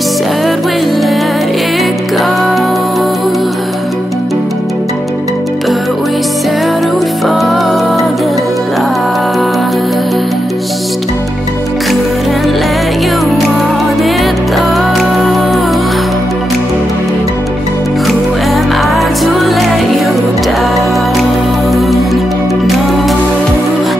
said we let it go.